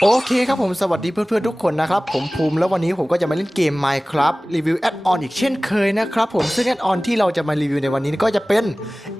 โอเคครับผมสวัสดีเพื่อนๆทุกคนนะครับผมภูมิแล้ววันนี้ผมก็จะมาเล่นเกม Minecraft รีวิวแอดออนอีกเช่นเคยนะครับผมซึ่งแอดออนที่เราจะมารีวิวในวันนี้ก็จะเป็น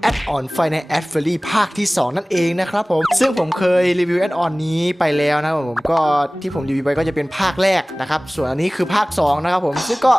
แอดออนไฟในแอดเฟอรี่ภาคที่ 2 นั่นเองนะครับผมซึ่งผมเคยรีวิวแอดออนนี้ไปแล้วนะครับผมก็ที่ผมรีวิวไปก็จะเป็นภาคแรกนะครับส่วนอันนี้คือภาค 2 นะครับผมซึ่งก็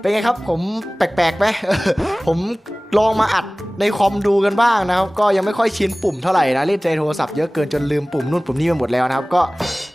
เป็นไงครับผมแปลกๆไหมผมลองมาอัดในคอมดูกันบ้างนะครับก็ยังไม่ค่อยชินปุ่มเท่าไหร่นะเล่นใจโทรศัพท์เยอะเกินจนลืมปุ่มนู่นปุ่มนี่ไปหมดแล้วนะครับก็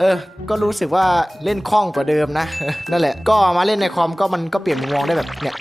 เออ ก็รู้สึกว่าเล่นคล่องกว่าเดิมนะ นั่นแหละ ก็มาเล่นในคอมก็มันก็เปลี่ยนมุมมองได้แบบเนี่ย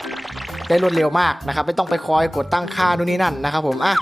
ได้รวดเร็วมากนะครับ ไม่ต้องไปคอยกดตั้งค่านู่นนี่นั่นนะครับผมอะ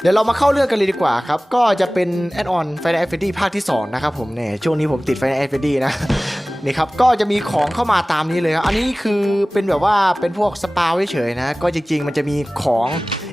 เดี๋ยวเรามาเข้าเรื่องกันเลยดีกว่าครับ ก็จะเป็นแอดออนไฟในแอฟเฟดีภาคที่ 2 นะครับผมเนี่ยช่วงนี้ผมติดไฟในแอฟเฟดีนะนี่ครับ ก็จะมีของเข้ามาตามนี้เลยครับ อันนี้คือเป็นแบบว่าเป็นพวกสปาเฉยๆนะ ก็จริงๆ มันจะมีของ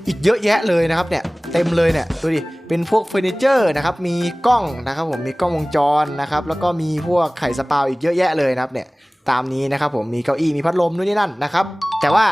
อีกเยอะแยะเลยนะครับเนี่ยเต็มเลยเนี่ยดูดิ เป็นพวกเฟอร์นิเจอร์นะครับ มีกล้องนะครับผม มีกล้องวงจรนะครับ แล้วก็มีพวกไข่สปาอีกเยอะแยะเลยนะครับเนี่ย ตามนี้นะครับผม มีเก้าอี้ มีพัดลมนู่นนี่นั่นนะครับ แต่ว่า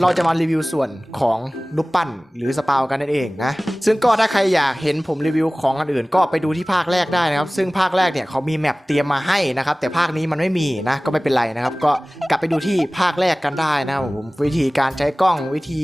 เราจะมารีวิวส่วนของรูปปั้นหรือสปาวกันนั่นเองนะ ซึ่งก็ถ้าใครอยากเห็นผมรีวิวของอันอื่น ก็ไปดูที่ภาคแรกได้นะครับ ซึ่งภาคแรกเนี่ยเขามีแมปเตรียมมาให้นะครับ แต่ภาคนี้มันไม่มีนะก็ไม่เป็นไรนะครับ ก็กลับไปดูที่ภาคแรกกันได้นะครับผมวิธีการใช้กล้องวิธี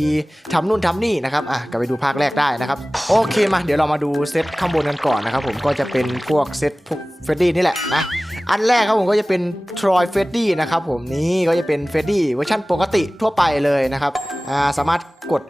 ทำนู่นทำนี่นะครับอะกลับไปดูภาคแรกได้นะครับโอเคมาเดี๋ยวเรามาดูเซตข้างบนกันก่อนนะครับผมก็จะเป็นพวกเซตพวกเฟดดี้นี่แหละนะอันแรกครับผมก็จะเป็น Troy f r e d d y นะครับผมนี้ก็จะเป็น f r e d d y เวอร์ชันปกติทั่วไปเลยนะครับอ่าสามารถกด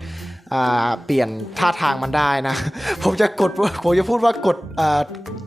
เปลี่ยนท่าทางมันได้นะ ผมจะกดผมจะพูดว่ากด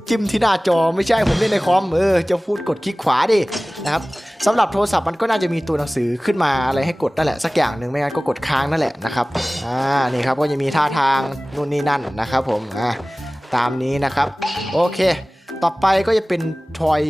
จิ้มที่หน้าจอไม่ใช่ผมเล่นในคอมเออจะพูดกดคลิกขวาดินะครับสำหรับโทรศัพท์มันก็น่าจะมีตัวหนังสือขึ้นมาอะไรให้กดนั่นแหละสักอย่างหนึ่งไม่งั้นก็กดค้างนั่นแหละนะครับอ่านี่ครับก็จะมีท่าทางนู่นนี่นั่นนะครับผมอ่าตามนี้นะครับโอเค ต่อไปก็จะเป็นทอย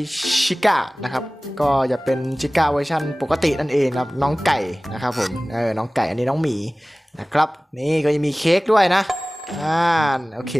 ชิก้านะครับก็จะเป็นชิก้าเวอร์ชันปกตินั่นเองนะครับน้องไก่นะครับผมเออน้องไก่อันนี้น้องหมี นะครับนี่ก็จะมีเค้กด้วยนะอ่าโอเค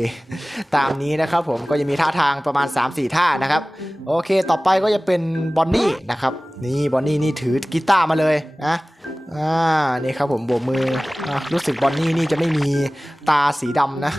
ตามนี้นะครับผมก็จะมีท่าทางประมาณ 3-4 ท่านะครับ โอเค ต่อไปก็จะเป็นบอนนี่นะครับ นี่บอนนี่นี่ถือกีตาร์มาเลยนะอ่านี่ครับผมโบกมืออรู้สึกบอนนี่นี่จะไม่มีตาสีดำนะ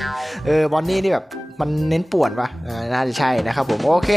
เออบอนนี่นี่แบบมันเน้นป่วนปะอ่าน่าจะใช่นะครับผมโอเค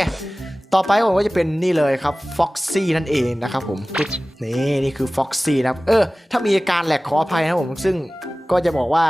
ต่อไปผมก็จะเป็นนี่เลยครับ Foxy นั่นเองนะครับผมนี่นี่คือ Foxy นะครับ เออ ถ้ามีอาการแหลกขออภัยนะผม ซึ่งก็จะบอกว่า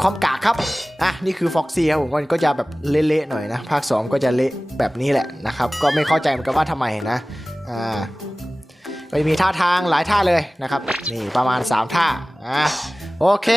ความกากครับ อะ นี่คือ Foxy ครับผมก็จะแบบเละๆหน่อยนะ ภาค 2 ก็จะเละแบบนี้แหละนะครับ ก็ไม่เข้าใจเหมือนกันว่าทำไมนะ อ่าก็มีท่าทางหลายท่าเลยนะครับ นี่ประมาณ 3 ท่า อะโอเค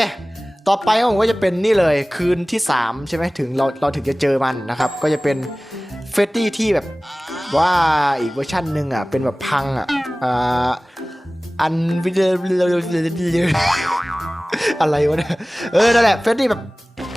ต่อไปผมก็จะเป็นนี่เลยคืนที่ 3 ใช่ไหมถึงเราเราถึงจะเจอมันนะครับ ก็จะเป็น เฟตตี้ที่แบบว่าอีกเวอร์ชันหนึ่งอะ เป็นแบบพังอะอ่าอันวิเดอะไรวะเนี่ยเออนั่นแหละเฟตตี้แบบ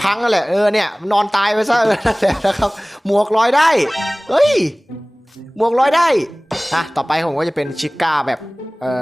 พังนั่นแหละเออเนี่ยนอนตายไปซะเออนั่นแหละนะครับ หมวกลอยได้เฮ้ยหมวกลอยได้อะต่อไปผมก็จะเป็นชิก้าแบบ เอ่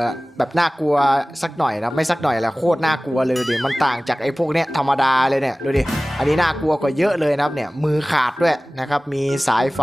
อแบบน่ากลัวสักหน่อยนะไม่สักหน่อยแหละโคตรน่ากลัวเลยดิมันต่างจากไอ้พวกเนี้ยธรรมดาเลยเนี่ยดูดิอันนี้น่ากลัวกว่าเยอะเลยนะครับเนี่ยมือขาดด้วยนะครับมีสายไฟ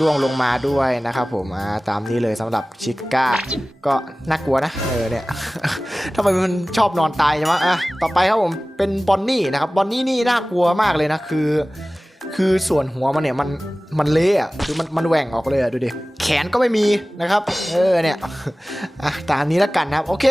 ล่วงลงมาด้วยนะครับผมอ่าตามนี้เลยสำหรับชิก้าก็น่ากลัวนะเออเนี่ยทำไมมันชอบนอนตายใช่ไหมอะต่อไปครับผมเป็นบอนนี่นะครับบอนนี่นี่น่ากลัวมากเลยนะคือ คือส่วนหัวมันเนี่ยมันมันเละอะคือมันมันแหว่งออกเลยอะดูดิ แขนก็ไม่มีนะครับ เออเนี่ยอะตามนี้แล้วกันนะครับ โอเค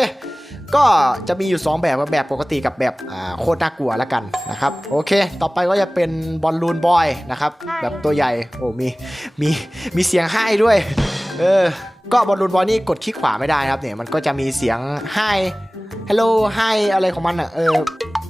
ก็จะมีอยู่ 2 แบบแบบปกติกับแบบอ่าโคตรน่ากลัวแล้วกันนะครับ โอเค ต่อไปก็จะเป็นบอลลูนบอยนะครับ แบบตัวใหญ่ โอ้มีมีมีเสียงให้ด้วย เออ ก็บอลลูนบอยนี่กดคลิกขวาไม่ได้นะครับเนี่ยมันก็จะมีเสียงให้ฮัลโหลให้อะไรของมันอะเออ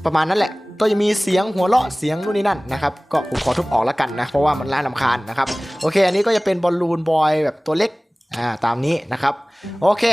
ประมาณนั้นแหละ ก็จะมีเสียงหัวเราะเสียงนู่นนี่นั่นนะครับก็ผมขอทุบออกแล้วกันนะเพราะว่ามันน่าลำคาญนะครับโอเค อันนี้ก็จะเป็นบอลลูนบอยแบบตัวเล็กอ่าตามนี้นะครับโอเค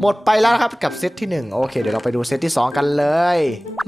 หมดไปแล้วครับกับเซตที่ 1 โอเค เดี๋ยวเราไปดูเซตที่ 2 กันเลย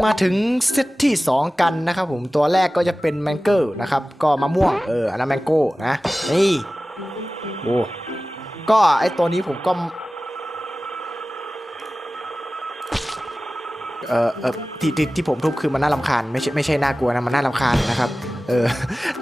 มาถึงเซตที่ 2 กันนะครับผมตัวแรกก็จะเป็นแมงเกิลนะครับก็มะม่วงเอออันนั้นแมงโก้นะนี่โอ้ก็ไอตัวนี้ผมก็ เออเออที่ที่ที่ผมทุบคือมันน่ารำคาญไม่ใช่ไม่ใช่น่ากลัวนะมันน่ารำคาญนะครับเออ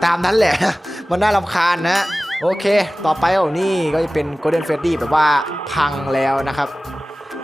ตามนั้นแหละ มันน่ารำคาญนะโอเค ต่อไปโอ้นี่ก็จะเป็น Golden Freddy แบบว่าพังแล้วนะครับ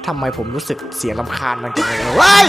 ทำไมผมรู้สึกเสียงรำคาญมันจังเลยว้าย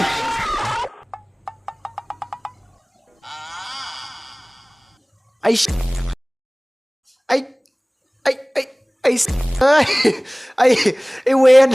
ไอไอ้ ไอเอ้ยไอ้ไอ้เวน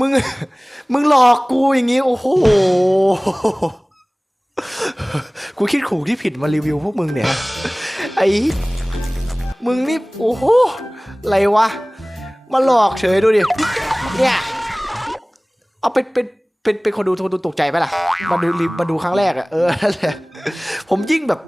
มึง มึงหลอกกูอย่างงี้ โอ้โห กูคิดขู่ที่ผิดมารีวิวพวกมึงเนี่ย ไอ้ มึงนี่ โอ้โห อะไรวะ มาหลอกเฉยดูดิ เนี่ย เอาเป็นเป็นเป็นเป็นคนดูคนดูตกใจไหมล่ะ มาดูมาดูครั้งแรกอะเออนั่นแหละผมยิ่งแบบ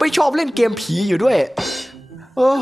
ไม่ชอบเล่นเกมผีอยู่ด้วย โอ้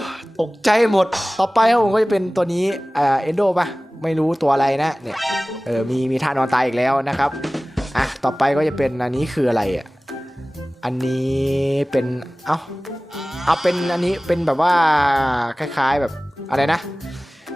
ตกใจหมด ต่อไปครับผมก็จะเป็นตัวนี้อ่าเอนโดปะไม่รู้ตัวอะไรนะ เนี่ย เออ มีมีท่านอนตายอีกแล้วนะครับ อะ ต่อไปก็จะเป็นอันนี้คืออะไรอะ อันนี้เป็น เอ้า เอาเป็นอันนี้เป็นแบบว่าคล้าย ๆแบบอะไรนะ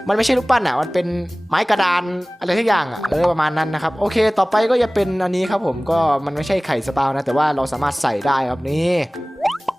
มันไม่ใช่ลูกปั้นอะ มันเป็นไม้กระดานอะไรทุกอย่างอะ เออ ประมาณนั้นนะครับ โอเค ต่อไปก็จะเป็นอันนี้ครับผม ก็มันไม่ใช่ไข่สปาวนะ แต่ว่าเราสามารถใส่ได้ครับนี่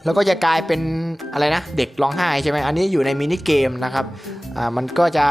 แล้วก็จะกลายเป็นอะไรนะ เด็กร้องไห้ใช่ไหมอันนี้อยู่ในมินิเกมนะครับอ่ามันก็จะ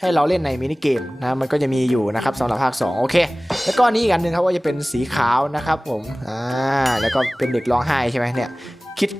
ให้เราเล่นในมินิเกมนะมันก็จะมีอยู่นะครับสำหรับภาค 2 โอเค แล้วก็นี้อีกอันหนึ่งครับว่าจะเป็นสีขาวนะครับผมอ่าแล้วก็เป็นเด็กร้องไห้ใช่ไหมเนี่ยคิด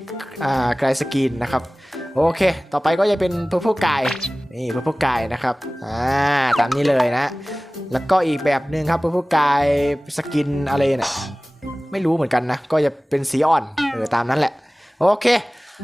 อ่ากลายสกรีนนะครับโอเค ต่อไปก็จะเป็นพ u r p l e กายนี่พ u r p l e กายนะครับอ่าตามนี้เลยนะ แล้วก็อีกแบบหนึ่งครับพ u r p l e กายสกินอะไรเนี่ยไม่รู้เหมือนกันนะ ก็จะเป็นสีอ่อนเออตามนั้นแหละ โอเค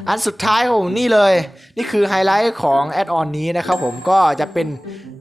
อันสุดท้ายครับผมนี่เลย นี่คือไฮไลท์ของแอดออนนี้นะครับผมก็จะเป็น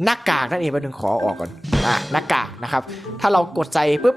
หน้ากากนั่นเองไปถึงขอออกก่อนอะหน้ากากนะครับ ถ้าเรากดใส่ปุ๊บ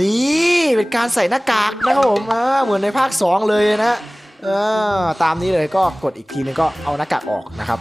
นี่เป็นการใส่หน้ากากนะครับผมอ่าเหมือนในภาค 2 เลยนะเออตามนี้เลยก็กดอีกทีนึงก็เอาหน้ากากออกนะครับ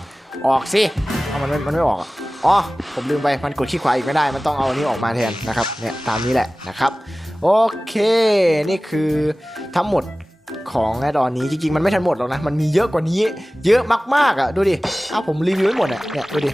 ออกสิเอามันไม่มันไม่ออกอ๋อผมลืมไปมันกดขี้ขวาอีกไม่ได้มันต้องเอาอันนี้ออกมาแทนนะครับเนี่ยตามนี้แหละนะครับ โอเค นี่คือทั้งหมด ของแอดออนนี้จริงๆ มันไม่ทันหมดหรอกนะ มันมีเยอะกว่านี้ เยอะมากๆอะ ดูดิเอาผมรีวิวไม่หมดอะ เนี่ยดูดิ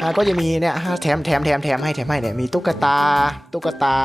อ่าก็จะมีเนี่ยแถมแถมแถมแถมให้แถมให้เนี่ยมีตุ๊กตา ตุ๊กตา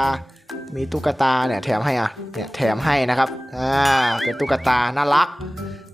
มีตุ๊กตาเนี่ยแถมให้อะ เนี่ยแถมให้นะครับ อ่า เป็นตุ๊กตา น่ารัก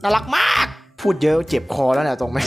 น่ารักมาก พูดเยอะเจ็บคอแล้วเนี่ยตรงไหม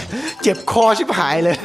เจ็บคอชิบหายเลย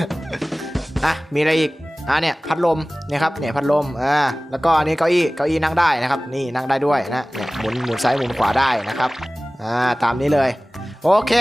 อะ มีอะไรอีกอะเนี่ยพัดลมเนี่ยครับเนี่ยพัดลมอ่าแล้วก็อันนี้เก้าอี้เก้าอี้นั่งได้นะครับ นี่นั่งได้ด้วยนะเนี่ยหมุนหมุนซ้ายหมุนขวาได้นะครับ อ่าตามนี้เลย โอเค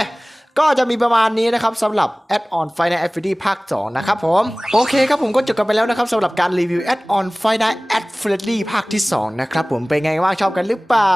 ก็จะมีประมาณนี้นะครับสำหรับ Add-on Final Fantasy ภาค 2 นะครับผม โอเคครับผมก็จบกันไปแล้วนะครับสำหรับการรีวิว Add-on Final Ad Friendly ภาคที่ 2 นะครับผมเป็นไงว่างชอบกันหรือเปล่า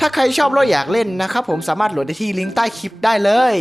ถ้าใครชอบแล้วอยากเล่นนะครับผมสามารถโหลดได้ที่ลิงก์ใต้คลิปได้เลย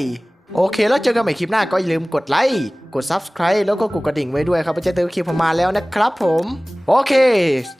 โอเค แล้วเจอกันใหม่คลิปหน้าก็อย่าลืมกดไลค์กด Subscribe แล้วก็กดกระดิ่งไว้ด้วยครับเพื่อจะเตือนคลิปผมมาแล้วนะครับผม โอเค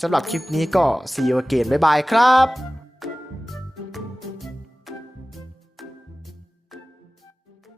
สำหรับคลิปนี้ก็ see you again บ๊ายบายครับ